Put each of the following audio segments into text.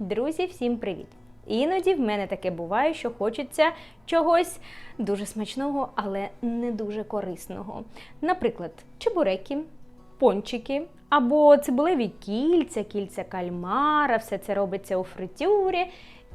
Друзі, всім привіт! Іноді в мене таке буває, що хочеться чогось дуже смачного, але не дуже корисного. Наприклад, чебуреки, пончики або цибулеві кільця, кільця кальмара, все це робиться у фритюрі.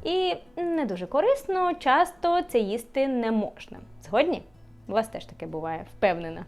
І не дуже корисно, часто це їсти не можна. Згодні? У вас теж таке буває, впевнена.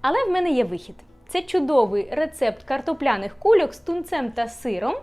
Але в мене є вихід. Це чудовий рецепт картопляних кульок з тунцем та сиром.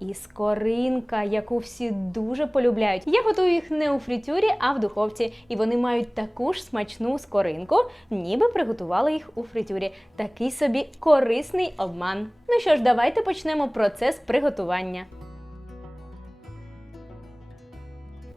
І скоринка, яку всі дуже полюбляють. Я готую їх не у фритюрі, а в духовці. І вони мають таку ж смачну скоринку, ніби приготували їх у фритюрі. Такий собі корисний обман. Ну що ж, давайте почнемо процес приготування.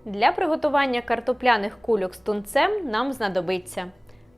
Для приготування картопляних кульок з тунцем нам знадобиться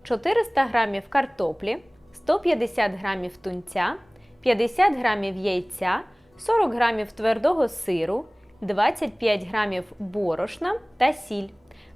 400 г картоплі, 150 г тунця, 50 г яйця, 40 г твердого сиру, 25 г борошна та сіль.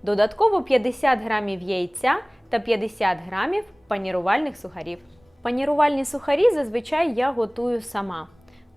Додатково 50 г яйця та 50 г панірувальних сухарів. Панірувальні сухарі зазвичай я готую сама.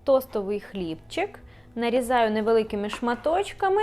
Тостовий хлібчик нарізаю невеликими шматочками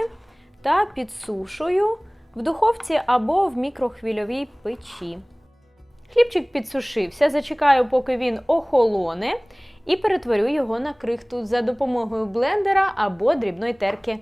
та підсушую в духовці або в мікрохвильовій печі. Хлібчик підсушився, зачекаю, поки він охолоне, і перетворю його на крихту за допомогою блендера або дрібної терки.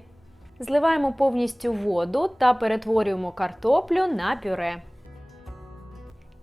Зливаємо повністю воду та перетворюємо картоплю на пюре.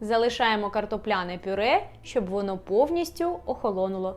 Залишаємо картопляне пюре, щоб воно повністю охолонуло.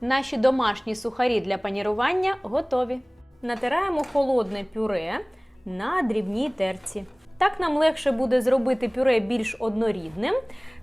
Наші домашні сухарі для панірування готові. Натираємо холодне пюре на дрібній терці. Так нам легше буде зробити пюре більш однорідним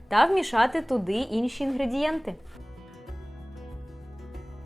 та вмішати туди інші інгредієнти.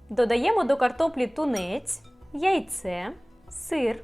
Додаємо до картоплі тунець, яйце, сир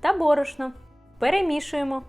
та борошно. Перемішуємо.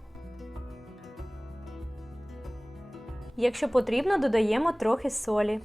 Якщо потрібно, додаємо трохи солі.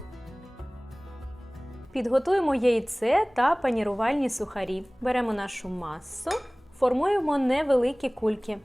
Підготуємо яйце та панірувальні сухарі. Беремо нашу масу, формуємо невеликі кульки.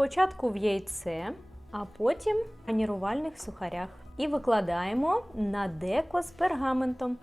Спочатку в яйце, а потім в панірувальних сухарях. І викладаємо на деко з пергаментом.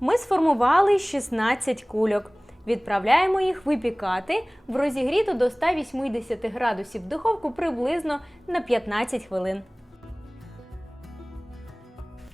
Ми сформували 16 кульок. Відправляємо їх випікати в розігріту до 180 градусів духовку приблизно на 15 хвилин.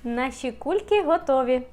Наші кульки готові.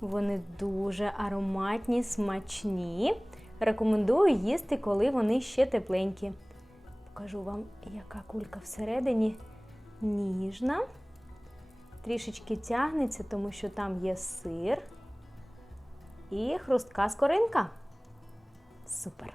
Вони дуже ароматні, смачні. Рекомендую їсти, коли вони ще тепленькі. Покажу вам, яка кулька всередині ніжна. Трішечки тягнеться, тому що там є сир і хрустка скоринка. Супер.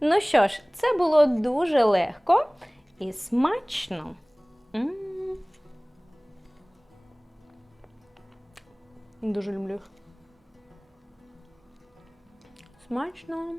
Ну що ж, це було дуже легко і смачно. М. Дуже люблю їх. Смачно.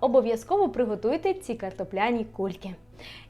Обов'язково приготуйте ці картопляні кульки.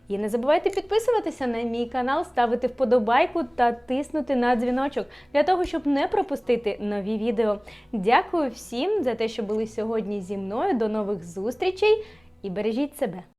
І не забувайте підписуватися на мій канал, ставити вподобайку та тиснути на дзвіночок для того, щоб не пропустити нові відео. Дякую всім за те, що були сьогодні зі мною. До нових зустрічей і бережіть себе!